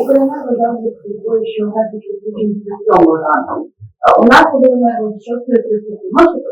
Укренерго завжди слідкує, що у нас відключень з цьому ранку. А У нас Укренерго з 6.30. Можете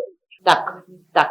Так, так.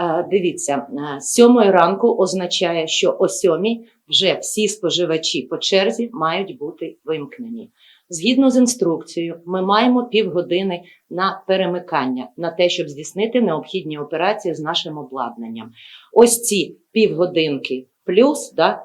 Е, Дивіться, е, сьомої ранку означає, що о сьомій вже всі споживачі по черзі мають бути вимкнені. Згідно з інструкцією, ми маємо півгодини на перемикання, на те, щоб здійснити необхідні операції з нашим обладнанням. Ось ці півгодинки плюс, да,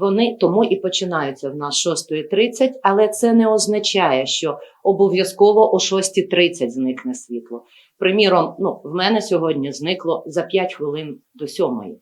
вони тому і починаються в нас 6.30, але це не означає, що обов'язково о 6.30 зникне світло. Приміром, ну, в мене сьогодні зникло за 5 хвилин до сьомої.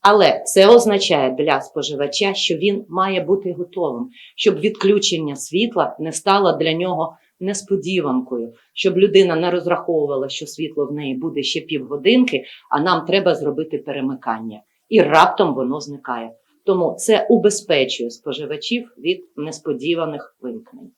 Але це означає для споживача, що він має бути готовим, щоб відключення світла не стало для нього несподіванкою, щоб людина не розраховувала, що світло в неї буде ще півгодинки, а нам треба зробити перемикання. І раптом воно зникає. Тому це убезпечує споживачів від несподіваних вимкнень.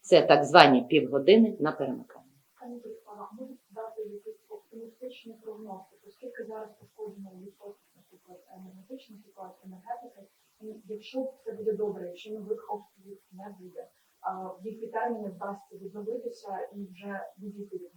Це так звані півгодини на перемикання. Пані Борислава, можете дати якийсь оптимістичний прогноз, оскільки зараз пошкоджено відсоток, наприклад, енергетична ситуація, енергетики, і якщо це буде добре, якщо нових обстрілів не буде, а в які терміни вдасться відновитися і вже відійти від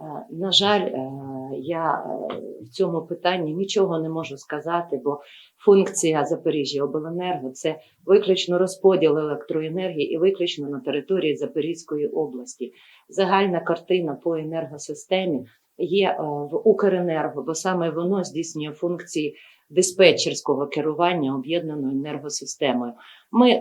Е, На жаль, е, я е, в цьому питанні нічого не можу сказати, бо функція Запоріжжя Обленерго це виключно розподіл електроенергії і виключно на території Запорізької області. Загальна картина по енергосистемі є е, в Укренерго, бо саме воно здійснює функції диспетчерського керування об'єднаною енергосистемою. Ми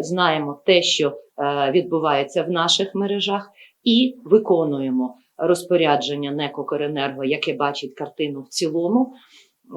знаємо те, що е, відбувається в наших мережах, і виконуємо розпорядження НЕК «Укренерго», яке бачить картину в цілому.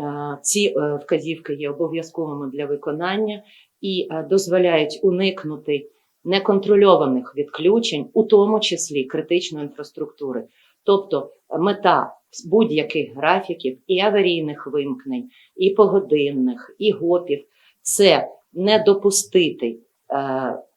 Е, Ці е, вказівки є обов'язковими для виконання і е, дозволяють уникнути неконтрольованих відключень, у тому числі критичної інфраструктури. Тобто мета будь-яких графіків і аварійних вимкнень, і погодинних, і гопів це не допустити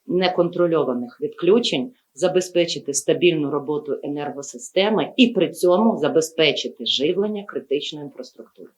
неконтрольованих відключень, забезпечити стабільну роботу енергосистеми і при цьому забезпечити живлення критичної інфраструктури.